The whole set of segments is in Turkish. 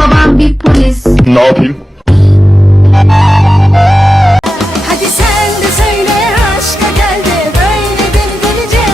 babam bir polis Ne yapayım? Hadi sen de söyle aşka gel de böyle deli delice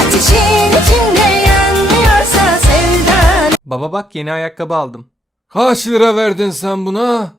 Ateşin içinde yanmıyorsa sevdan Baba bak yeni ayakkabı aldım. Kaç lira verdin sen buna?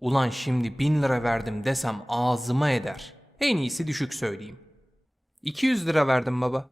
Ulan şimdi 1000 lira verdim desem ağzıma eder. En iyisi düşük söyleyeyim. 200 lira verdim baba.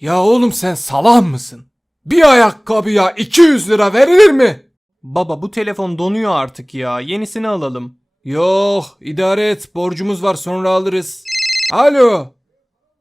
Ya oğlum sen salak mısın? Bir ayakkabıya 200 lira verilir mi? Baba bu telefon donuyor artık ya. Yenisini alalım. Yok idare et borcumuz var sonra alırız. Alo.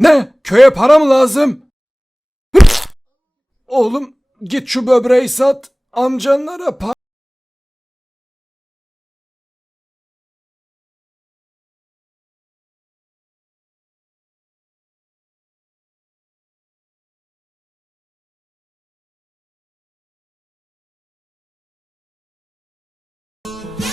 Ne? Köye para mı lazım? Oğlum git şu böbreği sat. Amcanlara para...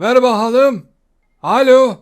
Ver bakalım. Alo.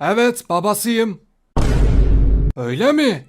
Evet babasıyım. Öyle mi?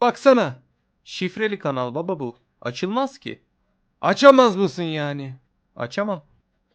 Baksana. Şifreli kanal baba bu. Açılmaz ki. Açamaz mısın yani? Açamam.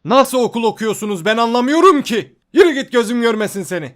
Nasıl okul okuyorsunuz ben anlamıyorum ki. Yürü git gözüm görmesin seni.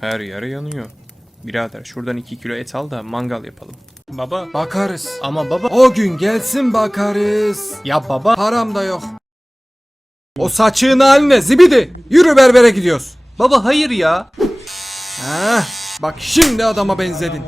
Her yer yanıyor. Birader şuradan 2 kilo et al da mangal yapalım. Baba. Bakarız. Ama baba. O gün gelsin bakarız. Ya baba. Param da yok. O saçığın haline zibidi. Yürü berbere gidiyoruz. Baba hayır ya. Ha, bak şimdi adama benzedin.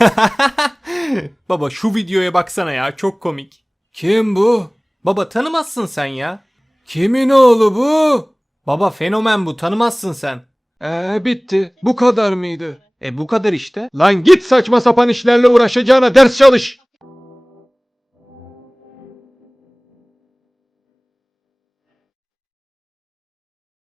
Baba şu videoya baksana ya çok komik. Kim bu? Baba tanımazsın sen ya. Kimin oğlu bu? Baba fenomen bu tanımazsın sen. Ee bitti. Bu kadar mıydı? E bu kadar işte. Lan git saçma sapan işlerle uğraşacağına ders çalış.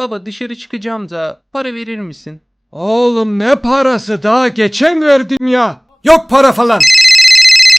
Baba dışarı çıkacağım da para verir misin? Oğlum ne parası daha geçen verdim ya. Yok para falan.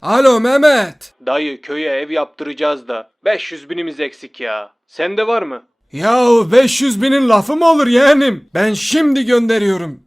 Alo Mehmet. Dayı köye ev yaptıracağız da 500 binimiz eksik ya. Sende var mı? Yahu 500 binin lafı mı olur yeğenim? Ben şimdi gönderiyorum.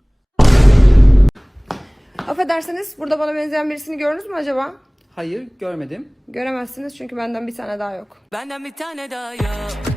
Affedersiniz, burada bana benzeyen birisini gördünüz mü acaba? Hayır görmedim. Göremezsiniz çünkü benden bir tane daha yok. Benden bir tane daha yok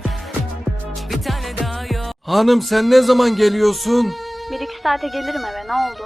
Hanım sen ne zaman geliyorsun? Bir iki saate gelirim eve ne oldu?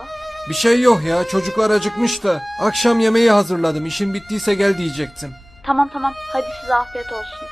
Bir şey yok ya çocuklar acıkmış da. Akşam yemeği hazırladım işin bittiyse gel diyecektim. Tamam tamam hadi size afiyet olsun.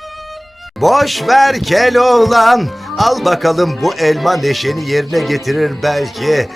Boş ver Keloğlan. Al bakalım bu elma neşeni yerine getirir belki.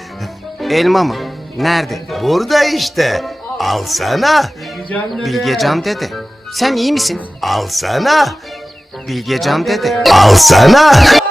Elma mı? Nerede? Burada işte. Alsana. Bilgecan dede. Sen iyi misin? Alsana. Bilgecan dede. Alsana.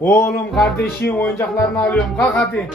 Oğlum kardeşin oyuncaklarını alıyorum. Kalk hadi.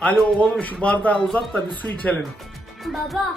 Alo oğlum şu bardağı uzat da bir su içelim. Baba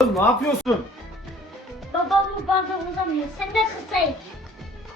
Oğlum ne yapıyorsun? Baba bu bardak uzamıyor sen de kısa iç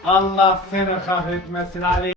Allah seni kahretmesin Ali.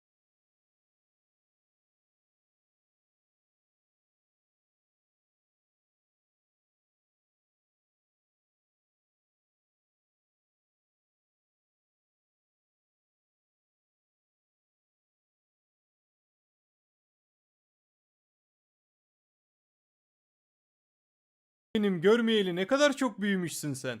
Benim görmeyeli ne kadar çok büyümüşsün sen.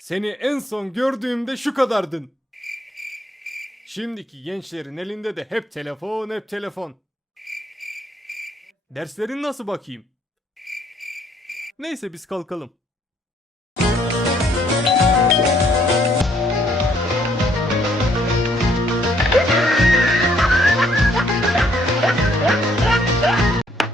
Seni en son gördüğümde şu kadardın. Şimdiki gençlerin elinde de hep telefon hep telefon. Derslerin nasıl bakayım? Neyse biz kalkalım.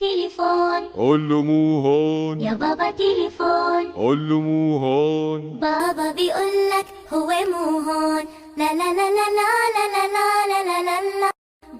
Telefon Allumuhan, يا بابا تليفون allumuhan. بابا بيقول لك هو مو هون لا لا لا لا لا لا لا لا لا لا لا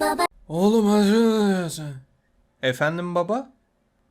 بابا Oğlum acı sen. Efendim baba?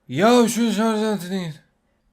Ya şu şarj aletini git.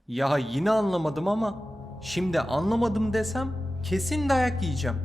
Ya yine anlamadım ama şimdi anlamadım desem kesin dayak yiyeceğim.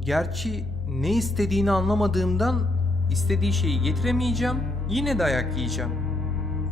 Gerçi ne istediğini anlamadığımdan istediği şeyi getiremeyeceğim. Yine dayak yiyeceğim.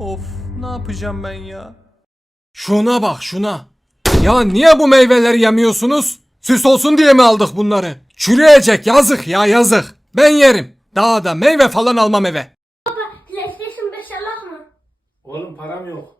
Of ne yapacağım ben ya? Şuna bak şuna. Ya niye bu meyveleri yemiyorsunuz? Süs olsun diye mi aldık bunları? Çürüyecek yazık ya yazık. Ben yerim. Daha da meyve falan almam eve. PlayStation 5 alak mı? Oğlum param yok.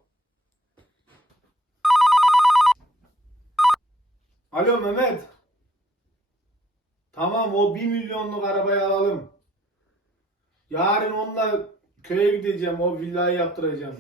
Alo Mehmet. Tamam o 1 milyonluk arabayı alalım. Yarın onunla köye gideceğim. O villayı yaptıracağım.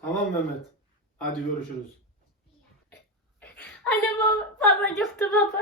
Tamam Mehmet. Hadi görüşürüz. Anne baba, baba yoktu baba.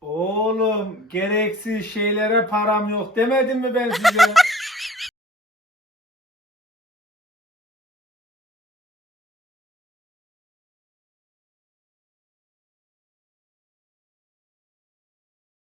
Oğlum gereksiz şeylere param yok demedim mi ben size?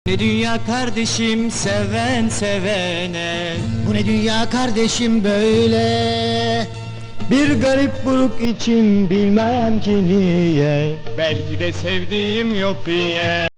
Ne dünya kardeşim seven sevene Bu ne dünya kardeşim böyle? Bir garip buruk için bilmem ki niye Belki de sevdiğim yok diye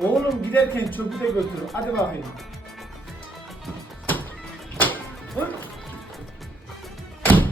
Oğlum giderken çöpü de götür. Hadi bakayım.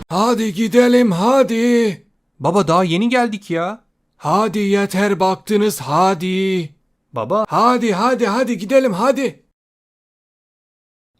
Hadi gidelim hadi. Baba daha yeni geldik ya. Hadi yeter baktınız hadi. Baba Hadi hadi hadi gidelim hadi.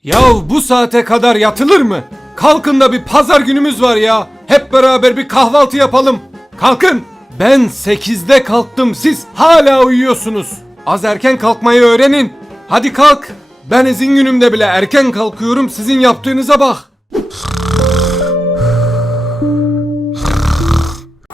Yav bu saate kadar yatılır mı? Kalkın da bir pazar günümüz var ya. Hep beraber bir kahvaltı yapalım. Kalkın. Ben 8'de kalktım siz hala uyuyorsunuz. Az erken kalkmayı öğrenin. Hadi kalk. Ben izin günümde bile erken kalkıyorum sizin yaptığınıza bak.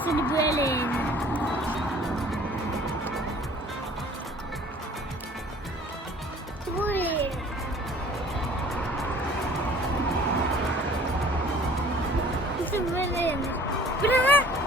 Seni böyle?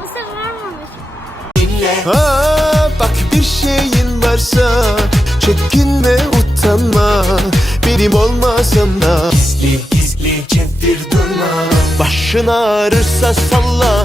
Mısır varmamış. Ha, benim olmasam da gizli gizli çevir durma. Başın ağrırsa salla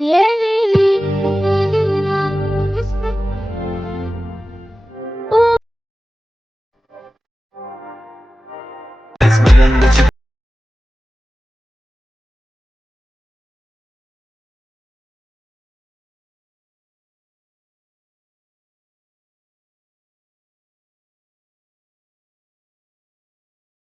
10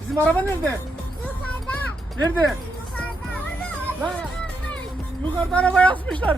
Bizim araba nerede? Nerede? Lan, yukarıda araba yazmışlar.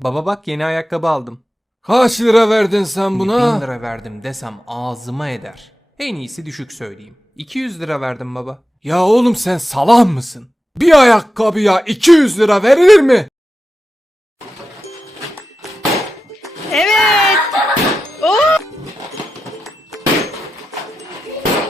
Baba bak yeni ayakkabı aldım. Kaç lira verdin sen buna? 1000 lira verdim desem ağzıma eder. En iyisi düşük söyleyeyim. 200 lira verdim baba. Ya oğlum sen salah mısın? Bir ayakkabıya 200 lira verilir mi?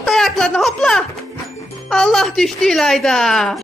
Ayaklarını hopla. Allah düştü İlayda.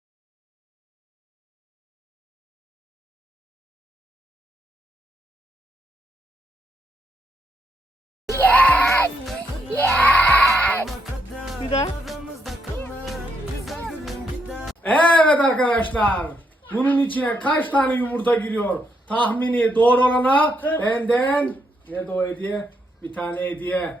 Evet arkadaşlar. Bunun içine kaç tane yumurta giriyor? Tahmini doğru olana benden ne de o hediye? Bir tane hediye.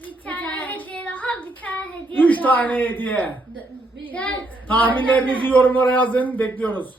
Bir tane hediye daha, bir tane hediye Üç tane hediye. Tahminlerinizi yorumlara yazın. Bekliyoruz.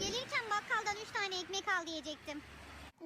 Gelirken bakkaldan üç tane ekmek al diyecektim.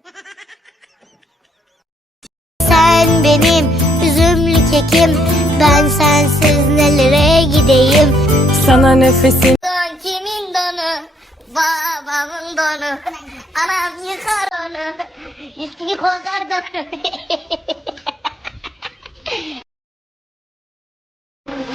Sen benim üzümlü kekim, ben sensiz nelere gideyim. Sana nefesin Don kimin donu? Babamın donu. Anam yıkar onu. Üstünü kozar donu.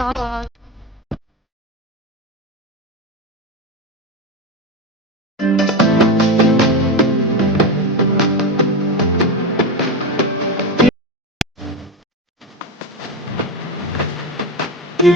off of